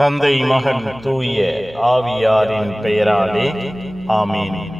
தந்தை மகன் தூய ஆவியாரின் பெயராலே ஆமீன்.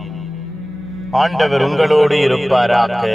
ஆண்டவர் உங்களோடு இருப்பாராக.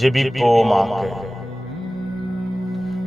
ஜெபிப்போமாக.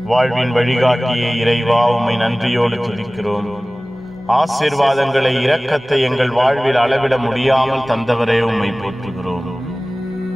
வாழ்வின் வழிகாட்டிய இறைவா உம்மை நன்றியோடு துதிக்கிறோம். ஆசீர்வாதங்களை இரக்கத்தை எங்கள் வாழ்வில் அளவிட முடியாமல் தந்தவரே உம்மை போற்றுகிறோம்.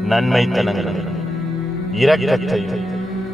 நன்மை தனங்கள் இரக்கத்தை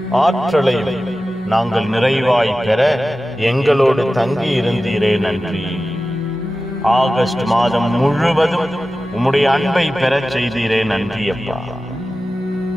ஆற்றலை நாங்கள் நிறைவாய் பெற எங்களோடு தங்கி இருந்தீரே நன்றி. ஆகஸ்ட் மாதம் முழுவதும் உம்முடைய அன்பை பெறச் செய்தீரே நன்றி அப்பா.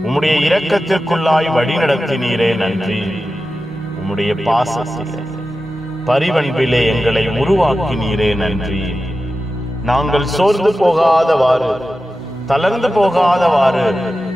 உம்முடைய இரக்கத்திற்குள்ளாய் வழி நடத்தினீரே நன்றி. உம்முடைய பாசத்திலே பரிவன்பிலே எங்களை உருவாக்கினீரே நன்றி. நாங்கள் சோர்ந்து போகாதவாறு தளர்ந்து போகாதவாறு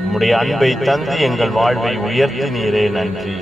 உம்முடைய அன்பை தந்து எங்கள் வாழ்வை உயர்த்தினீரே நன்றி.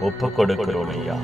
ஒப்பு கொடுக்கிறோம் ஐயா.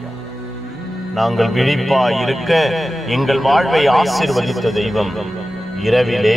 நாங்கள் விழிப்பா இருக்க எங்கள் வாழ்வை ஆசீர்வதித்த தெய்வம் இரவிலே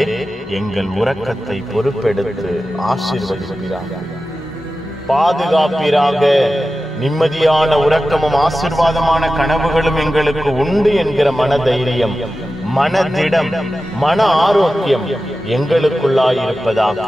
எங்கள் உறக்கத்தை பொறுப்பெடுத்து ஆசீர்வதிக்கிறார். பாதுகாப்பீராக நிம்மதியான உறக்கமும் ஆசிர்வாதமான கனவுகளும் எங்களுக்கு உண்டு என்கிற மன தைரியம் மனதிடம் மன ஆரோக்கியம் எங்களுக்குள்ளாய் இருப்பதாக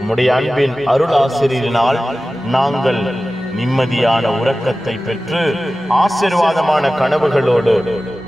உம்முடைய அன்பின் அருள் ஆசிரியரினால் நாங்கள் நிம்மதியான உறக்கத்தை பெற்று ஆசீர்வாதமான கனவுகளோடு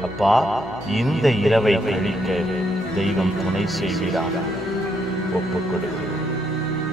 அப்பா இந்த இரவை கழிக்க தெய்வம் துணை செய்கிறார். ஒப்புக்கொடு.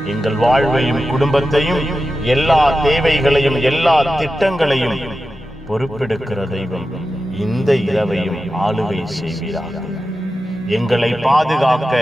எங்கள் வாழ்வையும் குடும்பத்தையும் எல்லா தேவைகளையும் எல்லா திட்டங்களையும் பொறுப்பெடுக்கிற தெய்வம் இந்த இரவையும் ஆளுகை செய்கிறார். எங்களை பாதுகாக்க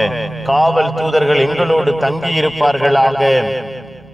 காவல் தூதர்கள் எங்களோடு தங்கியிருப்பார்களாக.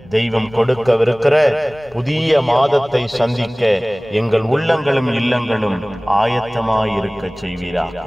தெய்வம் கொடுக்கவிருக்கிற புதிய மாதத்தை சந்திக்க எங்கள் உள்ளங்களும் இல்லங்களும் ஆயத்தமாயிருக்க செய்வீராக.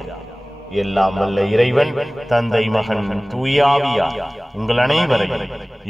எல்லாம் வல்ல இறைவன் தந்தை மகன் தூயாவியா உங்கள் அனைவரையும்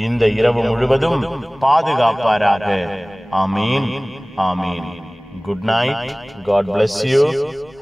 இந்த இரவு முழுவதும் பாதுகாப்பாராக. ஆமீன் ஆமீன். Good night God bless you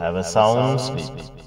have a sound sleep